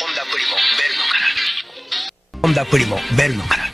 本田プリモベルノから本田プリモベルノから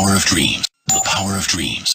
power of dreams. The power of dreams.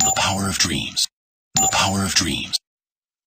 The power of dreams. The power of dreams.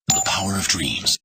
The power of dreams.